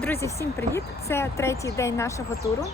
Друзі, всім привіт! Це третій день нашого туру.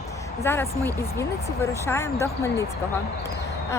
Зараз ми із Вінниці вирушаємо до Хмельницького.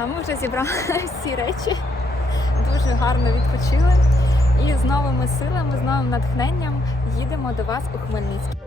Е, Ми вже зібрали всі речі, дуже гарно відпочили. І з новими силами, з новим натхненням їдемо до вас у Хмельницький.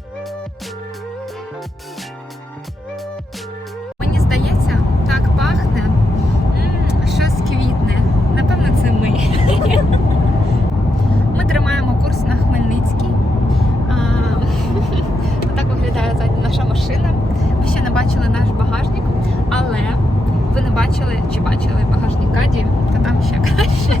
Бачили чи багажник Каді, то там ще краще.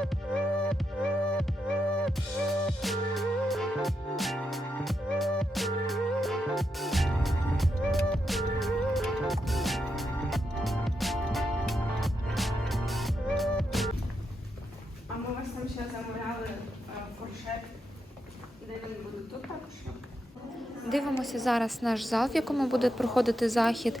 Дивимося зараз наш зал, в якому буде проходити захід.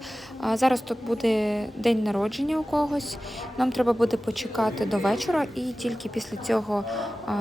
Зараз тут буде день народження у когось. Нам треба буде почекати до вечора, і тільки після цього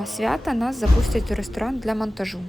свята нас запустять у ресторан для монтажу.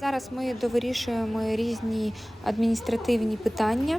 Зараз ми довирішуємо різні адміністративні питання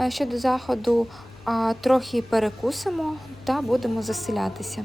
е, щодо заходу, а трохи перекусимо та будемо заселятися.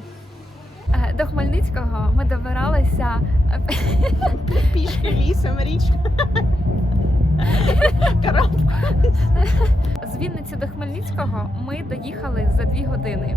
Е, До Хмельницького ми добиралися Пішки лісом, річка. З Вінниці до Хмельницького ми доїхали за дві години.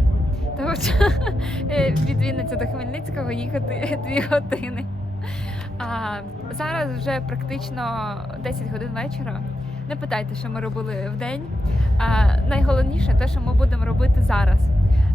Тому що е, від Вінниці до Хмельницького їхати дві години. А зараз вже практично 10 годин вечора. Не питайте, що ми робили в день. А, найголовніше те, що ми будемо робити зараз.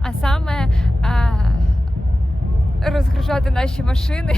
А саме а, розгружати наші машини,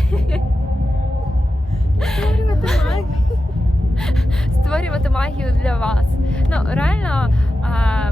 створювати магію для вас. Ну реально, а,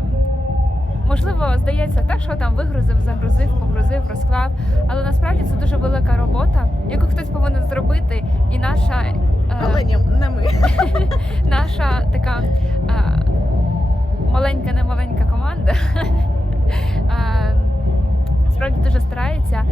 можливо, здається так, що там вигрузив, загрузив, погрузив, розклав. Але насправді це дуже велика робота, яку хтось повинен зробити, і наша. е, Але ні, не ми. наша така маленька, не маленька команда а, справді дуже старається,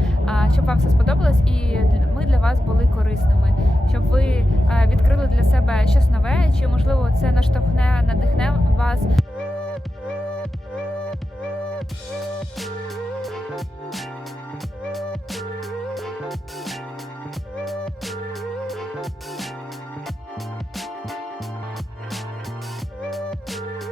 щоб вам все сподобалось, і ми для вас були корисними, щоб ви відкрили для себе щось нове, чи можливо це наштовхне, надихне вас.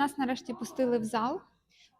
Нас нарешті пустили в зал,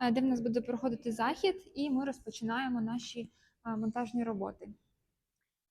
е, де в нас буде проходити захід, і ми розпочинаємо наші е, монтажні роботи.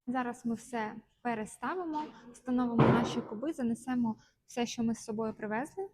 Зараз ми все переставимо, встановимо наші куби, занесемо все, що ми з собою привезли,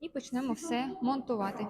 і почнемо все монтувати.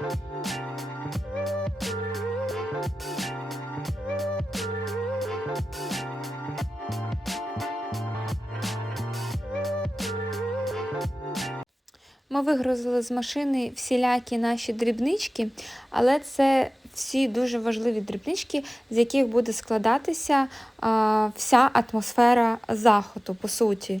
Ми вигрузили з машини всілякі наші дрібнички, але це всі дуже важливі дрібнички, з яких буде складатися а, вся атмосфера заходу, по суті.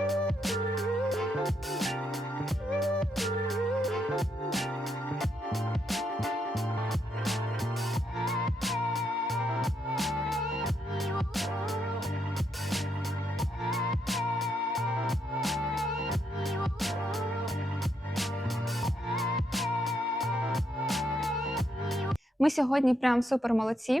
Ми сьогодні прям супер молодці.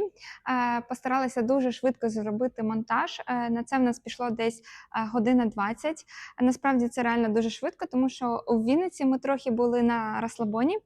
Е, Постаралися дуже швидко зробити монтаж. Е, На це в нас пішло десь е, година 20. Е, Насправді це реально дуже швидко, тому що у Вінниці ми трохи були на розслабоні,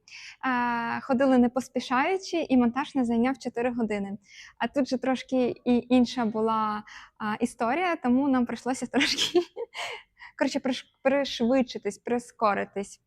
ходили не поспішаючи, і монтаж не зайняв 4 години. А тут же трошки і інша була історія, тому нам прийшлося трошки коротше пришвидшитись, прискоритись.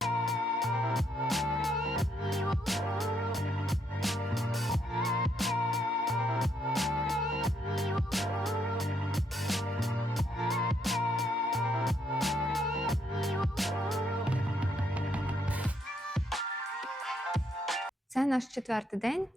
Це наш четвертий день,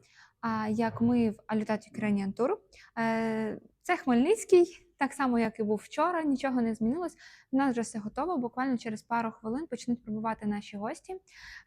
як ми в Алютаті Ukrainian Tour. Е, Це Хмельницький, так само, як і був вчора, нічого не змінилось. У нас вже все готово. Буквально через пару хвилин почнуть прибувати наші гості.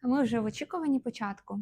Ми вже в очікуванні початку.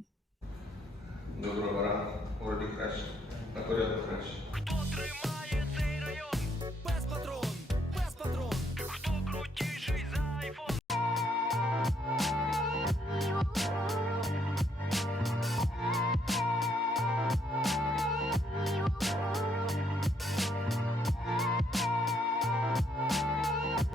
Доброго ранку, вроді краще, на порядок краще.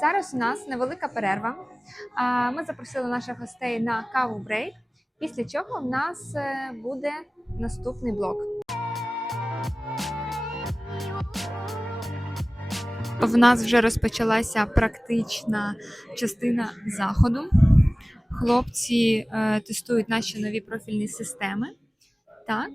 Зараз у нас невелика перерва. Ми запросили наших гостей на каву брейк, після чого в нас е, буде наступний блок. В нас вже розпочалася практична частина заходу. Хлопці е, тестують наші нові профільні системи. Так.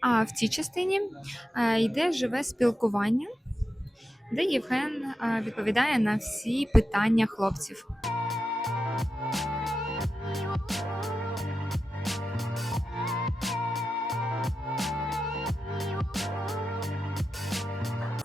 А в цій частині е, йде живе спілкування де Євген відповідає на всі питання хлопців.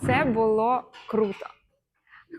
Це було круто.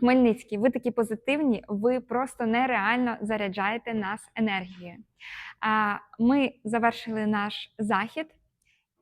Хмельницький, ви такі позитивні, ви просто нереально заряджаєте нас енергією. Ми завершили наш захід.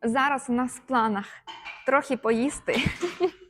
Зараз у нас в планах трохи поїсти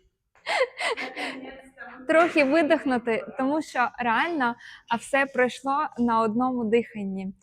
трохи видихнути, тому що реально все пройшло на одному диханні.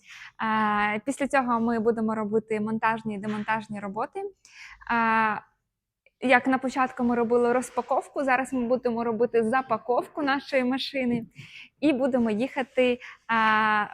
Після цього ми будемо робити монтажні і демонтажні роботи. Як на початку ми робили розпаковку, зараз ми будемо робити запаковку нашої машини і будемо їхати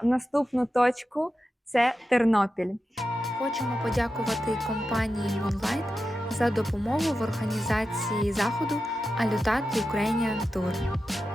в наступну точку. Це Тернопіль. Хочемо подякувати компанії Moonlight за допомогу в організації заходу Алютат Ukrainian Tour.